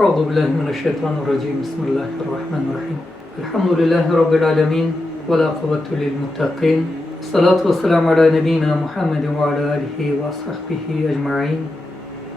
Euzu billahi mineşşeytanirracim. Bismillahirrahmanirrahim. Elhamdülillahi rabbil alamin ve la kuvvetu lil muttaqin. Salatu vesselamu ala nebiyyina Muhammedin ve ala alihi ve sahbihi ecmaîn.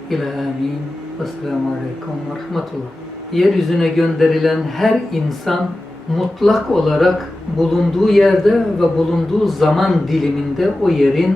İlâ amin. Vesselamu aleyküm ve rahmetullah. Yeryüzüne gönderilen her insan mutlak olarak bulunduğu yerde ve bulunduğu zaman diliminde o yerin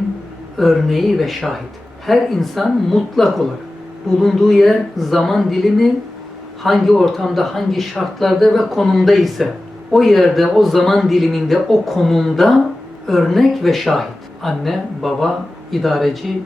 örneği ve şahit. Her insan mutlak olarak bulunduğu yer, zaman dilimi hangi ortamda, hangi şartlarda ve konumda ise o yerde, o zaman diliminde, o konumda örnek ve şahit. Anne, baba, idareci,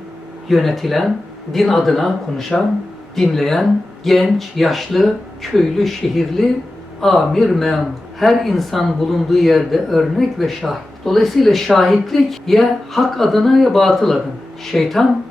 yönetilen, din adına konuşan, dinleyen, genç, yaşlı, köylü, şehirli, amir, memur. Her insan bulunduğu yerde örnek ve şahit. Dolayısıyla şahitlik ya hak adına ya batıl adına. Şeytan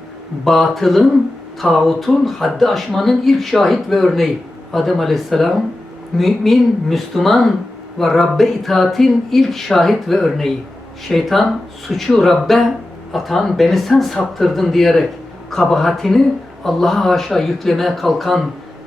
batılın, tağutun, haddi aşmanın ilk şahit ve örneği. Adem Aleyhisselam mümin, Müslüman ve Rabbe itaatin ilk şahit ve örneği. Şeytan suçu Rabbe atan beni sen saptırdın diyerek kabahatini Allah'a haşa yüklemeye kalkan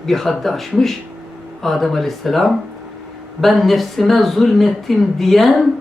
bir haddi aşmış. Adem Aleyhisselam ben nefsime zulmettim diyen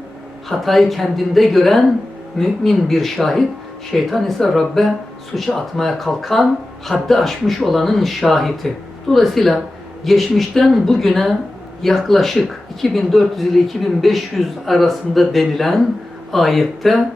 hatayı kendinde gören mümin bir şahit. Şeytan ise Rabbe suçu atmaya kalkan, haddi aşmış olanın şahidi. Dolayısıyla geçmişten bugüne yaklaşık 2400 ile 2500 arasında denilen ayette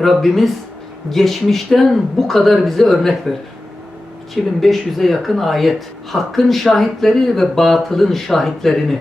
Rabbimiz geçmişten bu kadar bize örnek verir. 2500'e yakın ayet. Hakkın şahitleri ve batılın şahitlerini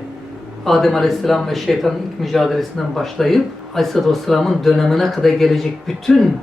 Adem Aleyhisselam ve şeytanın ilk mücadelesinden başlayıp Aleyhisselatü Vesselam'ın dönemine kadar gelecek bütün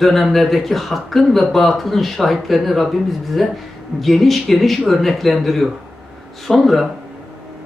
dönemlerdeki hakkın ve batılın şahitlerini Rabbimiz bize geniş geniş örneklendiriyor. Sonra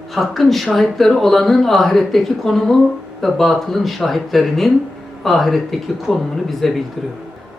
hakkın şahitleri olanın ahiretteki konumu ve batılın şahitlerinin ahiretteki konumunu bize bildiriyor.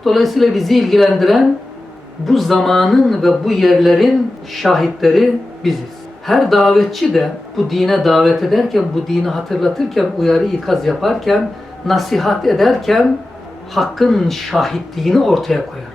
Dolayısıyla bizi ilgilendiren bu zamanın ve bu yerlerin şahitleri biziz. Her davetçi de bu dine davet ederken, bu dini hatırlatırken, uyarı ikaz yaparken, nasihat ederken hakkın şahitliğini ortaya koyar.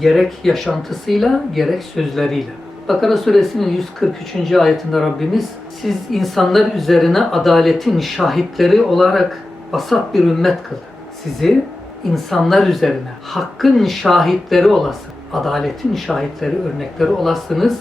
Gerek yaşantısıyla, gerek sözleriyle. Bakara suresinin 143. ayetinde Rabbimiz siz insanlar üzerine adaletin şahitleri olarak vasat bir ümmet kıldı. Sizi insanlar üzerine hakkın şahitleri olasın, adaletin şahitleri, örnekleri olasınız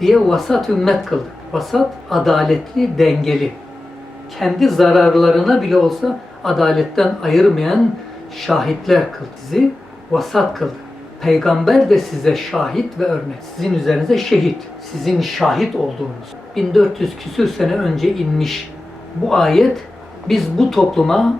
diye vasat ümmet kıldık. Vasat adaletli, dengeli. Kendi zararlarına bile olsa adaletten ayırmayan şahitler kıldı. Sizi vasat kıldı. Peygamber de size şahit ve örnek. Sizin üzerinize şehit. Sizin şahit olduğunuz. 1400 küsür sene önce inmiş bu ayet biz bu topluma,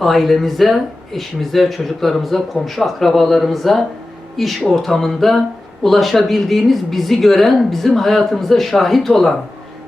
ailemize, eşimize, çocuklarımıza, komşu akrabalarımıza, iş ortamında ulaşabildiğimiz, bizi gören, bizim hayatımıza şahit olan,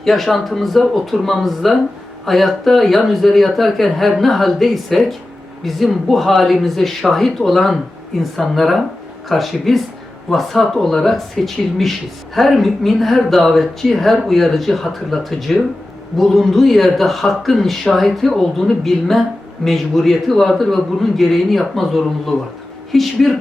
yaşantımıza oturmamızdan, ayakta yan üzere yatarken her ne haldeysek, bizim bu halimize şahit olan insanlara karşı biz vasat olarak seçilmişiz. Her mümin, her davetçi, her uyarıcı, hatırlatıcı bulunduğu yerde hakkın şahiti olduğunu bilme mecburiyeti vardır ve bunun gereğini yapma zorunluluğu vardır. Hiçbir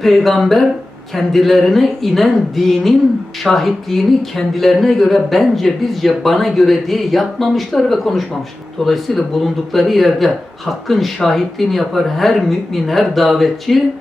peygamber kendilerine inen dinin şahitliğini kendilerine göre bence bizce bana göre diye yapmamışlar ve konuşmamışlar. Dolayısıyla bulundukları yerde hakkın şahitliğini yapar her mümin, her davetçi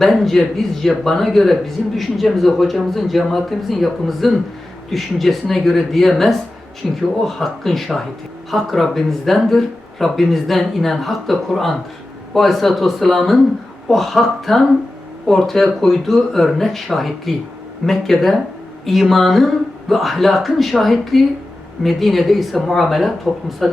bence bizce bana göre bizim düşüncemize, hocamızın, cemaatimizin, yapımızın düşüncesine göre diyemez. Çünkü o hakkın şahidi. Hak Rabbimizdendir. Rabbimizden inen hak da Kur'an'dır. Bu Aleyhisselatü Vesselam'ın o haktan ortaya koyduğu örnek şahitliği. Mekke'de imanın ve ahlakın şahitliği, Medine'de ise muamele, toplumsal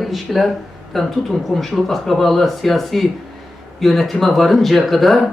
ilişkilerden tutun komşuluk, akrabalığa, siyasi yönetime varıncaya kadar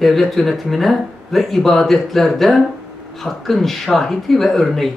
devlet yönetimine ve ibadetlerde hakkın şahidi ve örneği.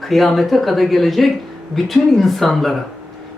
Kıyamete kadar gelecek bütün insanlara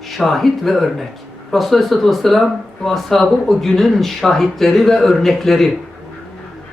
şahit ve örnek. Resulullah Aleyhisselatü Vesselam ve ashabı o günün şahitleri ve örnekleri.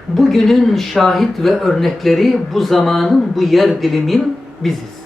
Bugünün şahit ve örnekleri bu zamanın, bu yer dilimin biziz.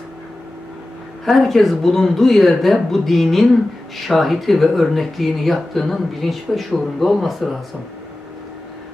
Herkes bulunduğu yerde bu dinin şahiti ve örnekliğini yaptığının bilinç ve şuurunda olması lazım.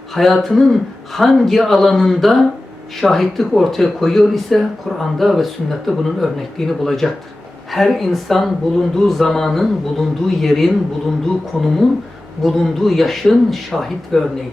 Hayatının hangi alanında şahitlik ortaya koyuyor ise Kur'an'da ve sünnette bunun örnekliğini bulacaktır. Her insan bulunduğu zamanın, bulunduğu yerin, bulunduğu konumun, bulunduğu yaşın şahit ve örneği.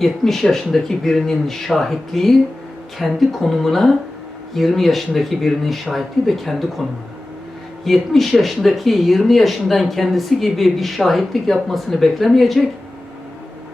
70 yaşındaki birinin şahitliği kendi konumuna, 20 yaşındaki birinin şahitliği de kendi konumuna. 70 yaşındaki 20 yaşından kendisi gibi bir şahitlik yapmasını beklemeyecek.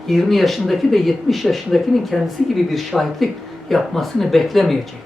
20 yaşındaki de 70 yaşındakinin kendisi gibi bir şahitlik yapmasını beklemeyecek.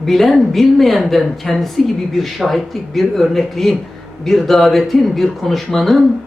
Bilen bilmeyenden kendisi gibi bir şahitlik, bir örnekliğin, bir davetin, bir konuşmanın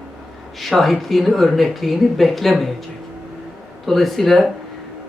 şahitliğini, örnekliğini beklemeyecek. Dolayısıyla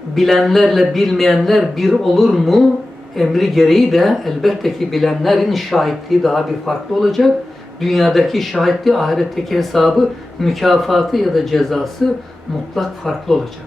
bilenlerle bilmeyenler bir olur mu? Emri gereği de elbette ki bilenlerin şahitliği daha bir farklı olacak. Dünyadaki şahitliği, ahiretteki hesabı, mükafatı ya da cezası mutlak farklı olacak.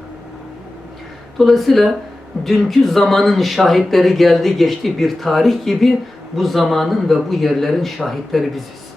Dolayısıyla dünkü zamanın şahitleri geldi geçti bir tarih gibi bu zamanın ve bu yerlerin şahitleri biziz.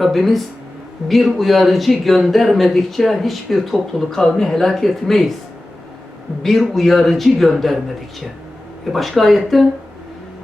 Rabbimiz bir uyarıcı göndermedikçe hiçbir topluluk kavmi helak etmeyiz. Bir uyarıcı göndermedikçe. E başka ayette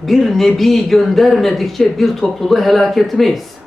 bir nebi göndermedikçe bir topluluğu helak etmeyiz.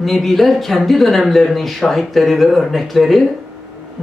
Nebiler kendi dönemlerinin şahitleri ve örnekleri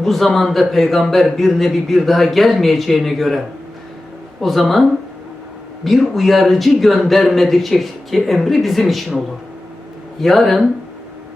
bu zamanda peygamber bir nebi bir daha gelmeyeceğine göre o zaman bir uyarıcı göndermedikçe ki emri bizim için olur. Yarın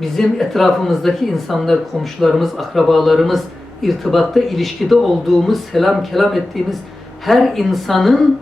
bizim etrafımızdaki insanlar, komşularımız, akrabalarımız, irtibatta, ilişkide olduğumuz, selam kelam ettiğimiz her insanın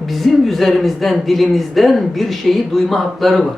bizim üzerimizden, dilimizden bir şeyi duyma hakları var.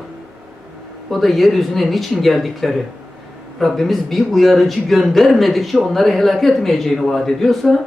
O da yeryüzüne niçin geldikleri. Rabbimiz bir uyarıcı göndermedikçe onları helak etmeyeceğini vaat ediyorsa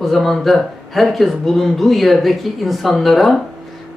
o zaman da herkes bulunduğu yerdeki insanlara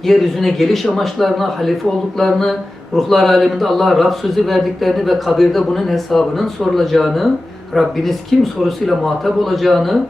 yeryüzüne geliş amaçlarına, halife olduklarını, ruhlar aleminde Allah'a Rab sözü verdiklerini ve kabirde bunun hesabının sorulacağını, Rabbiniz kim sorusuyla muhatap olacağını,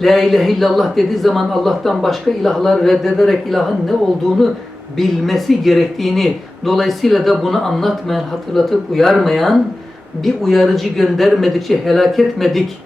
La ilahe illallah dediği zaman Allah'tan başka ilahlar reddederek ilahın ne olduğunu bilmesi gerektiğini, dolayısıyla da bunu anlatmayan, hatırlatıp uyarmayan, bir uyarıcı göndermedikçe helak etmedik.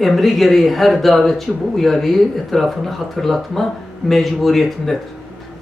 Emri gereği her davetçi bu uyarıyı etrafını hatırlatma mecburiyetindedir.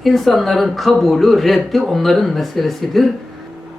İnsanların kabulü, reddi onların meselesidir.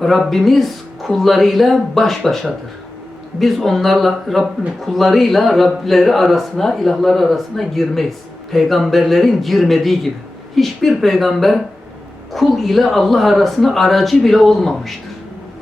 Rabbimiz kullarıyla baş başadır. Biz onlarla, Rab, kullarıyla Rableri arasına, ilahlar arasına girmeyiz. Peygamberlerin girmediği gibi. Hiçbir peygamber kul ile Allah arasına aracı bile olmamıştır.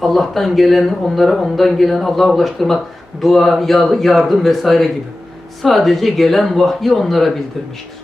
Allah'tan gelen, onlara ondan gelen Allah'a ulaştırmak, dua, yardım vesaire gibi. Sadece gelen vahyi onlara bildirmiştir.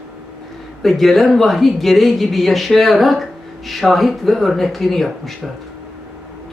Ve gelen vahyi gereği gibi yaşayarak şahit ve örnekliğini yapmışlardır.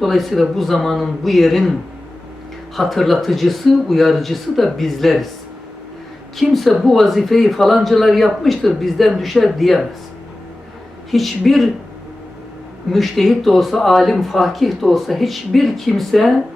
Dolayısıyla bu zamanın, bu yerin hatırlatıcısı, uyarıcısı da bizleriz. Kimse bu vazifeyi falancalar yapmıştır, bizden düşer diyemez. Hiçbir müştehit de olsa, alim, fakih de olsa hiçbir kimse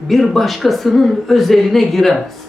bir başkasının özeline giremez.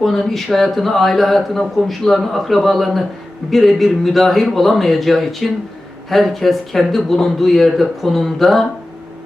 Onun iş hayatına, aile hayatına, komşularına, akrabalarına birebir müdahil olamayacağı için herkes kendi bulunduğu yerde, konumda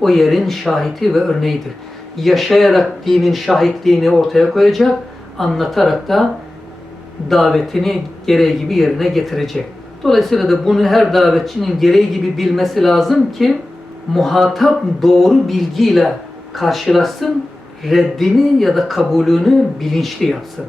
o yerin şahidi ve örneğidir. Yaşayarak dinin şahitliğini ortaya koyacak, anlatarak da davetini gereği gibi yerine getirecek. Dolayısıyla da bunu her davetçinin gereği gibi bilmesi lazım ki muhatap doğru bilgiyle karşılaşsın, reddini ya da kabulünü bilinçli yapsın.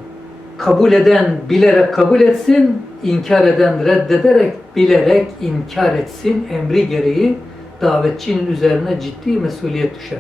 Kabul eden bilerek kabul etsin, inkar eden reddederek bilerek inkar etsin. Emri gereği davetçinin üzerine ciddi mesuliyet düşer.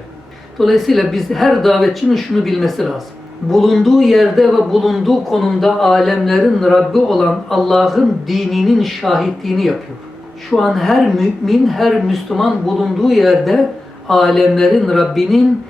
Dolayısıyla biz her davetçinin şunu bilmesi lazım. Bulunduğu yerde ve bulunduğu konumda alemlerin Rabbi olan Allah'ın dininin şahitliğini yapıyor. Şu an her mümin, her Müslüman bulunduğu yerde alemlerin Rabbinin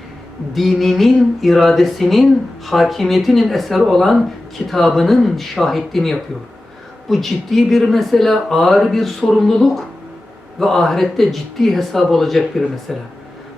dininin, iradesinin, hakimiyetinin eseri olan kitabının şahitliğini yapıyor. Bu ciddi bir mesele, ağır bir sorumluluk ve ahirette ciddi hesap olacak bir mesele.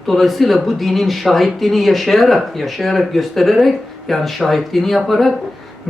Dolayısıyla bu dinin şahitliğini yaşayarak, yaşayarak göstererek yani şahitliğini yaparak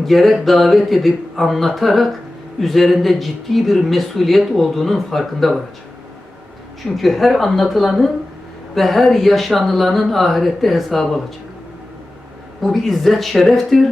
gerek davet edip anlatarak üzerinde ciddi bir mesuliyet olduğunun farkında varacak. Çünkü her anlatılanın ve her yaşanılanın ahirette hesabı olacak. Bu bir izzet şereftir.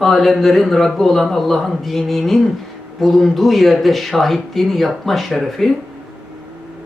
Alemlerin Rabbi olan Allah'ın dininin bulunduğu yerde şahitliğini yapma şerefi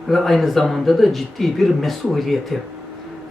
ve aynı zamanda da ciddi bir mesuliyeti.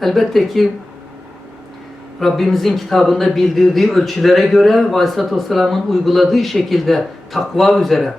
Elbette ki Rabbimizin kitabında bildirdiği ölçülere göre ve Aleyhisselatü uyguladığı şekilde takva üzere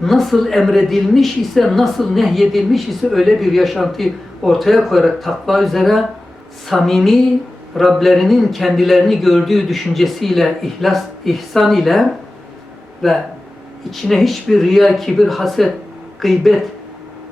nasıl emredilmiş ise, nasıl nehyedilmiş ise öyle bir yaşantıyı ortaya koyarak takva üzere samimi Rablerinin kendilerini gördüğü düşüncesiyle, ihlas, ihsan ile ve içine hiçbir riya, kibir, haset, gıybet,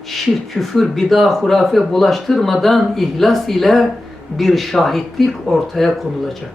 şirk, küfür, bid'a, hurafe bulaştırmadan ihlas ile bir şahitlik ortaya konulacak.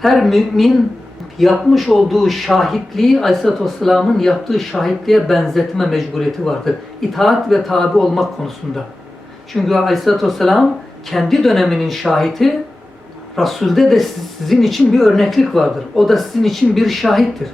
Her mümin yapmış olduğu şahitliği Aleyhisselatü Vesselam'ın yaptığı şahitliğe benzetme mecburiyeti vardır. İtaat ve tabi olmak konusunda. Çünkü Aleyhisselatü Vesselam kendi döneminin şahidi, Resul'de de sizin için bir örneklik vardır. O da sizin için bir şahittir.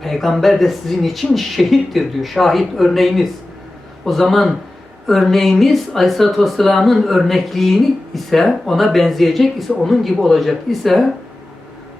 Peygamber de sizin için şehittir diyor. Şahit örneğiniz. O zaman örneğimiz Aleyhisselatü Vesselam'ın örnekliğini ise ona benzeyecek ise onun gibi olacak ise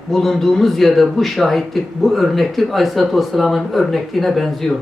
bulunduğumuz yerde bu şahitlik, bu örneklik Aleyhisselatü Vesselam'ın örnekliğine benziyor.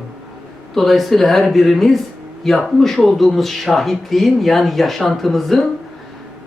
Dolayısıyla her birimiz yapmış olduğumuz şahitliğin yani yaşantımızın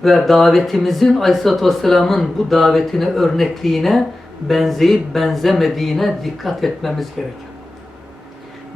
ve davetimizin Aleyhisselatü Vesselam'ın bu davetine, örnekliğine benzeyip benzemediğine dikkat etmemiz gerekir.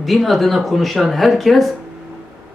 Din adına konuşan herkes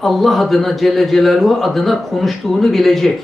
Allah adına Celle Celaluhu adına konuştuğunu bilecek.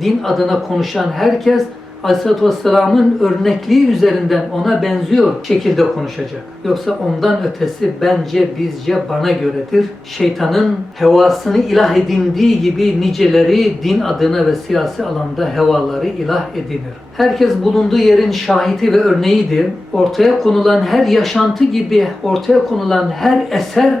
Din adına konuşan herkes Aleyhisselatü Vesselam'ın örnekliği üzerinden ona benziyor şekilde konuşacak. Yoksa ondan ötesi bence bizce bana göredir. Şeytanın hevasını ilah edindiği gibi niceleri din adına ve siyasi alanda hevaları ilah edinir. Herkes bulunduğu yerin şahidi ve örneğidir. Ortaya konulan her yaşantı gibi ortaya konulan her eser,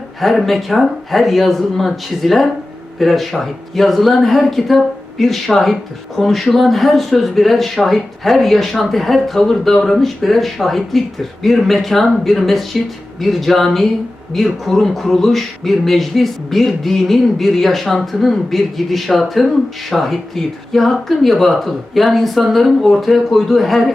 her mekan, her yazılma, çizilen birer şahit. Yazılan her kitap bir şahittir. Konuşulan her söz birer şahit, her yaşantı, her tavır, davranış birer şahitliktir. Bir mekan, bir mescit, bir cami, bir kurum kuruluş, bir meclis, bir dinin, bir yaşantının, bir gidişatın şahitliğidir. Ya hakkın ya batılı. Yani insanların ortaya koyduğu her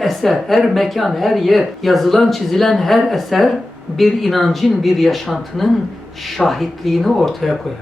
eser, her mekan, her yer, yazılan, çizilen her eser bir inancın, bir yaşantının şahitliğini ortaya koyar.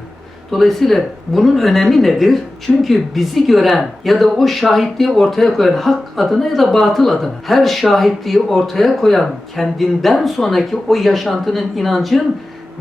Dolayısıyla bunun önemi nedir? Çünkü bizi gören ya da o şahitliği ortaya koyan hak adına ya da batıl adına her şahitliği ortaya koyan kendinden sonraki o yaşantının inancın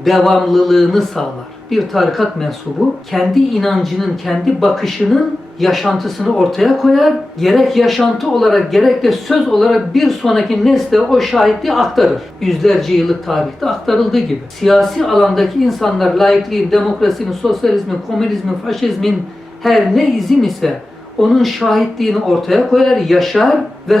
devamlılığını sağlar. Bir tarikat mensubu kendi inancının, kendi bakışının yaşantısını ortaya koyar. Gerek yaşantı olarak gerek de söz olarak bir sonraki nesle o şahitliği aktarır. Yüzlerce yıllık tarihte aktarıldığı gibi. Siyasi alandaki insanlar laikliğin, demokrasinin, sosyalizmin, komünizmin, faşizmin her ne izin ise onun şahitliğini ortaya koyar, yaşar ve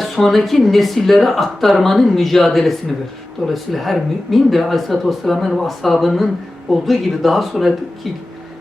sonraki nesillere aktarmanın mücadelesini verir. Dolayısıyla her mümin de Aleyhisselatü Vesselam'ın ve ashabının olduğu gibi daha sonraki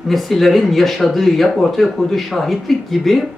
nesillerin yaşadığı, yap ortaya koyduğu şahitlik gibi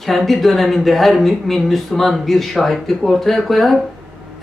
kendi döneminde her mümin, Müslüman bir şahitlik ortaya koyar.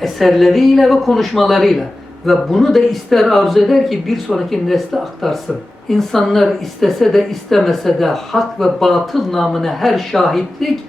Eserleriyle ve konuşmalarıyla. Ve bunu da ister arzu eder ki bir sonraki nesle aktarsın. İnsanlar istese de istemese de hak ve batıl namına her şahitlik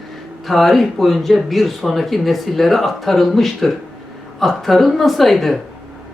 tarih boyunca bir sonraki nesillere aktarılmıştır. Aktarılmasaydı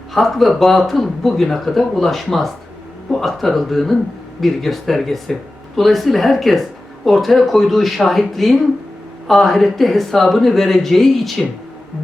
hak ve batıl bugüne kadar ulaşmazdı. Bu aktarıldığının bir göstergesi. Dolayısıyla herkes ortaya koyduğu şahitliğin ahirette hesabını vereceği için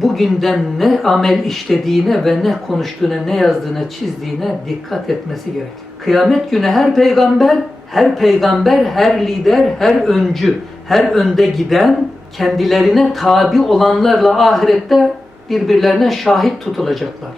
bugünden ne amel işlediğine ve ne konuştuğuna, ne yazdığına, çizdiğine dikkat etmesi gerekir. Kıyamet günü her peygamber, her peygamber, her lider, her öncü, her önde giden kendilerine tabi olanlarla ahirette birbirlerine şahit tutulacaklar.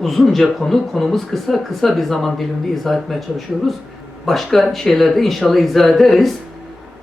Uzunca konu, konumuz kısa, kısa bir zaman diliminde izah etmeye çalışıyoruz. Başka şeylerde inşallah izah ederiz.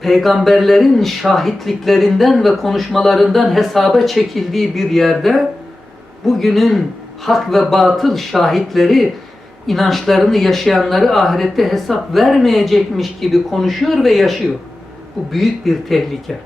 Peygamberlerin şahitliklerinden ve konuşmalarından hesaba çekildiği bir yerde bugünün hak ve batıl şahitleri inançlarını yaşayanları ahirette hesap vermeyecekmiş gibi konuşuyor ve yaşıyor. Bu büyük bir tehlike.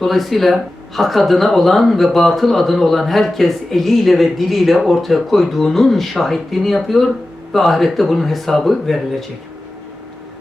Dolayısıyla hak adına olan ve batıl adına olan herkes eliyle ve diliyle ortaya koyduğunun şahitliğini yapıyor ve ahirette bunun hesabı verilecek.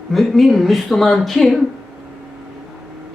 Mümin, Müslüman kim?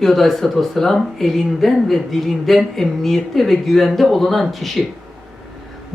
Diyor Aleyhisselatü Vesselam, elinden ve dilinden emniyette ve güvende olunan kişi.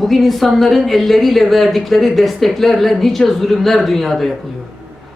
Bugün insanların elleriyle verdikleri desteklerle nice zulümler dünyada yapılıyor.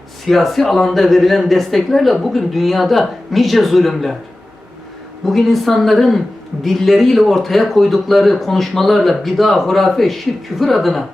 Siyasi alanda verilen desteklerle bugün dünyada nice zulümler. Bugün insanların dilleriyle ortaya koydukları konuşmalarla bid'a, hurafe, şirk, küfür adına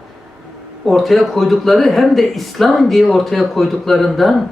ortaya koydukları hem de İslam diye ortaya koyduklarından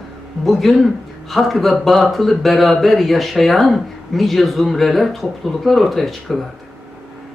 bugün hak ve batılı beraber yaşayan nice zumreler, topluluklar ortaya çıkıverdi.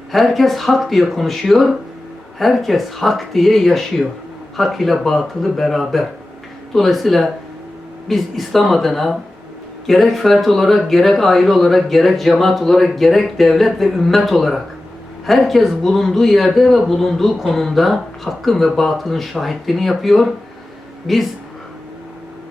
Herkes hak diye konuşuyor, herkes hak diye yaşıyor. Hak ile batılı beraber. Dolayısıyla biz İslam adına gerek fert olarak, gerek aile olarak, gerek cemaat olarak, gerek devlet ve ümmet olarak herkes bulunduğu yerde ve bulunduğu konumda hakkın ve batılın şahitliğini yapıyor. Biz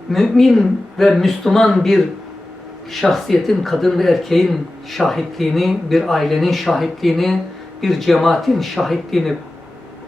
mümin ve Müslüman bir şahsiyetin, kadın ve erkeğin şahitliğini, bir ailenin şahitliğini, bir cemaatin şahitliğini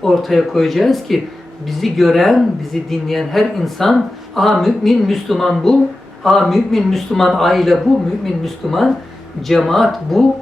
ortaya koyacağız ki bizi gören, bizi dinleyen her insan a mümin Müslüman bu, a mümin Müslüman aile bu, mümin Müslüman cemaat bu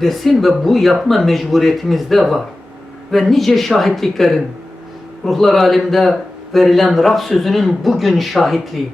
desin ve bu yapma mecburiyetimizde var. Ve nice şahitliklerin ruhlar alemde verilen Rab sözünün bugün şahitliği.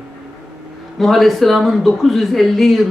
Nuh Aleyhisselam'ın 950 yıl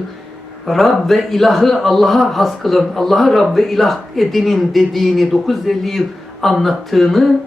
Rab ve ilahı Allah'a has kılın, Allah'a Rab ve ilah edinin dediğini 950 yıl anlattığını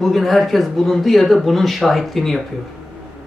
bugün herkes bulunduğu yerde bunun şahitliğini yapıyor.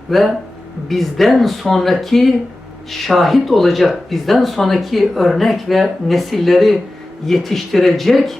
Ve bizden sonraki şahit olacak, bizden sonraki örnek ve nesilleri yetiştirecek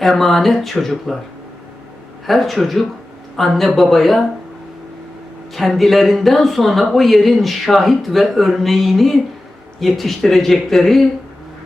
emanet çocuklar. Her çocuk anne babaya kendilerinden sonra o yerin şahit ve örneğini yetiştirecekleri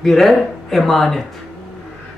birer emanet.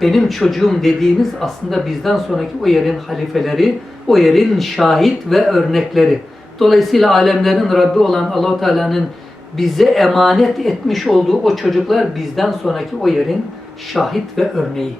Benim çocuğum dediğimiz aslında bizden sonraki o yerin halifeleri, o yerin şahit ve örnekleri. Dolayısıyla alemlerin Rabbi olan Allahu Teala'nın bize emanet etmiş olduğu o çocuklar bizden sonraki o yerin şahit ve örneği.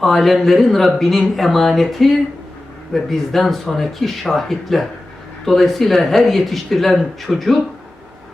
Alemlerin Rabbinin emaneti ve bizden sonraki şahitler. Dolayısıyla her yetiştirilen çocuk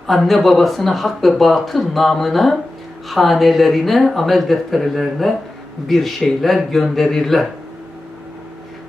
anne babasına hak ve batıl namına hanelerine, amel defterlerine bir şeyler gönderirler.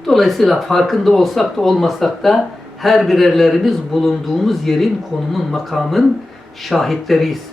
Dolayısıyla farkında olsak da olmasak da her birerlerimiz bulunduğumuz yerin, konumun, makamın şahitleriyiz.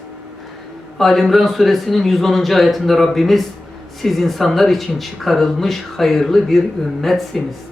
Alimran suresinin 110. ayetinde Rabbimiz siz insanlar için çıkarılmış hayırlı bir ümmetsiniz.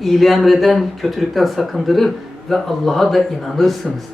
İyiliği emreden, kötülükten sakındırır ve Allah'a da inanırsınız.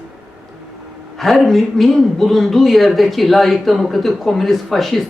Her mümin bulunduğu yerdeki layık, demokratik, komünist, faşist,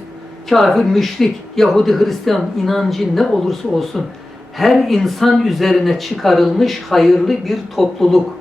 kafir, müşrik, Yahudi, Hristiyan inancı ne olursa olsun her insan üzerine çıkarılmış hayırlı bir topluluk.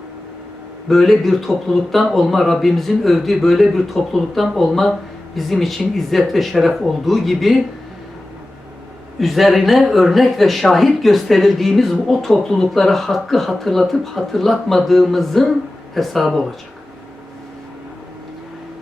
Böyle bir topluluktan olma, Rabbimizin övdüğü böyle bir topluluktan olma bizim için izzet ve şeref olduğu gibi üzerine örnek ve şahit gösterildiğimiz o topluluklara hakkı hatırlatıp hatırlatmadığımızın hesabı olacak.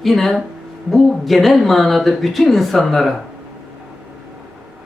Yine bu genel manada bütün insanlara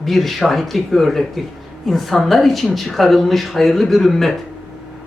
bir şahitlik ve örneklik. İnsanlar için çıkarılmış hayırlı bir ümmet.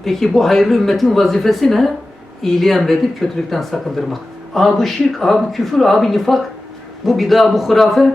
Peki bu hayırlı ümmetin vazifesi ne? İyiliği emredip kötülükten sakındırmak. Aa bu şirk, aa bu küfür, aa bu nifak, bu bid'a, bu hurafe.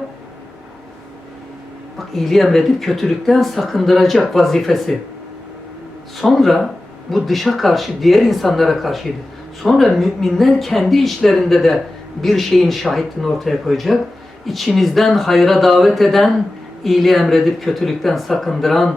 Bak iyiliği emredip kötülükten sakındıracak vazifesi. Sonra bu dışa karşı, diğer insanlara karşıydı. Sonra müminler kendi içlerinde de bir şeyin şahitliğini ortaya koyacak. İçinizden hayra davet eden, iyiliği emredip kötülükten sakındıran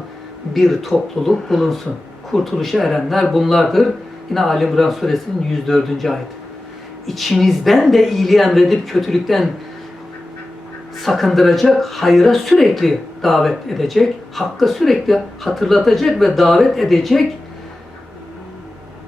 bir topluluk bulunsun. Kurtuluşa erenler bunlardır. Yine Ali İmran suresinin 104. ayet. İçinizden de iyiliği emredip kötülükten sakındıracak, hayra sürekli davet edecek, hakka sürekli hatırlatacak ve davet edecek,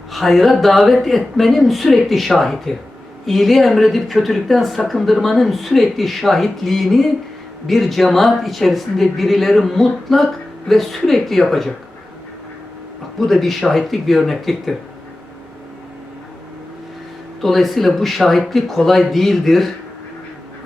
hayra davet etmenin sürekli şahidi. İyiliği emredip kötülükten sakındırmanın sürekli şahitliğini bir cemaat içerisinde birileri mutlak ve sürekli yapacak. Bak bu da bir şahitlik, bir örnekliktir. Dolayısıyla bu şahitlik kolay değildir.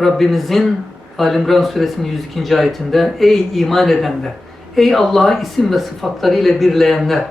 Rabbimizin Alimran suresinin 102. ayetinde Ey iman edenler! Ey Allah'a isim ve sıfatlarıyla birleyenler!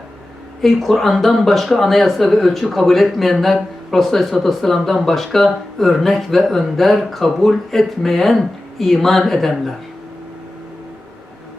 Ey Kur'an'dan başka anayasa ve ölçü kabul etmeyenler, Resulullah Aleyhisselatü Vesselam'dan başka örnek ve önder kabul etmeyen iman edenler.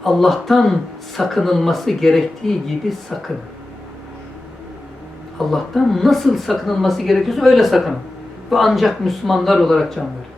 Allah'tan sakınılması gerektiği gibi sakının. Allah'tan nasıl sakınılması gerekiyorsa öyle sakının. Ve ancak Müslümanlar olarak can verin.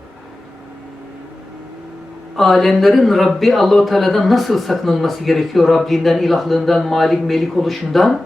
Alemlerin Rabbi Allahu Teala'dan nasıl sakınılması gerekiyor? Rabbinden, ilahlığından, malik, melik oluşundan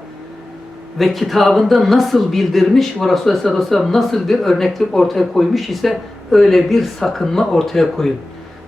ve kitabında nasıl bildirmiş ve Resulullah sallallahu aleyhi ve sellem nasıl bir örneklik ortaya koymuş ise öyle bir sakınma ortaya koyun.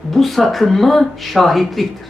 Bu sakınma şahitliktir.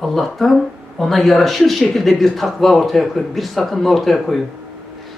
Allah'tan ona yaraşır şekilde bir takva ortaya koyun, bir sakınma ortaya koyun.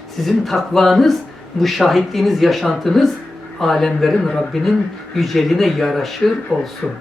Sizin takvanız, bu şahitliğiniz, yaşantınız alemlerin Rabbinin yüceliğine yaraşır olsun.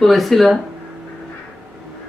Dolayısıyla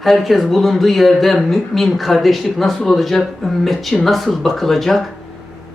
herkes bulunduğu yerde mümin kardeşlik nasıl olacak, ümmetçi nasıl bakılacak,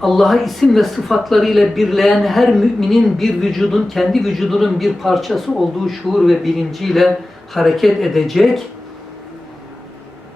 Allah'a isim ve sıfatlarıyla birleyen her müminin bir vücudun, kendi vücudunun bir parçası olduğu şuur ve bilinciyle hareket edecek,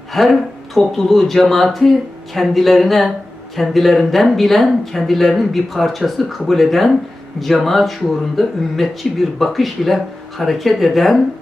her topluluğu, cemaati kendilerine, kendilerinden bilen, kendilerinin bir parçası kabul eden, cemaat şuurunda ümmetçi bir bakış ile hareket eden,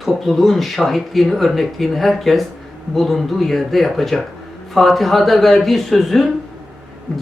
topluluğun şahitliğini, örnekliğini herkes bulunduğu yerde yapacak. Fatiha'da verdiği sözün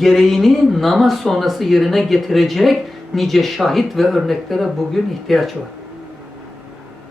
gereğini namaz sonrası yerine getirecek nice şahit ve örneklere bugün ihtiyaç var.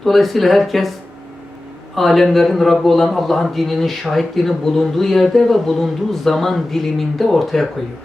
Dolayısıyla herkes alemlerin Rabbi olan Allah'ın dininin şahitliğini bulunduğu yerde ve bulunduğu zaman diliminde ortaya koyuyor.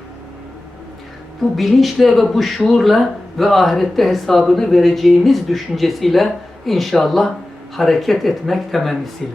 Bu bilinçle ve bu şuurla ve ahirette hesabını vereceğimiz düşüncesiyle inşallah hareket etmek temennisiyle.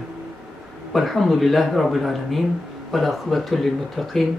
Velhamdülillahi Rabbil Alemin ve la kuvvetü lil muttakin.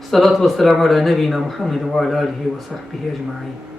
Salatu ve selamu ala nebiyyina Muhammed ve ala alihi ve sahbihi ecma'in.